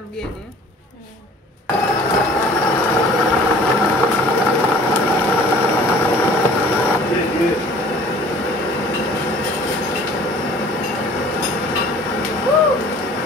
Mgeni.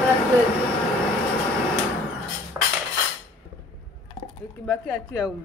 That's good. Ikibakia tia humu.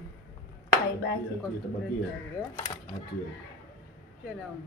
Haibaki. Ndio. Atia. Tia na humu.